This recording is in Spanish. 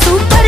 super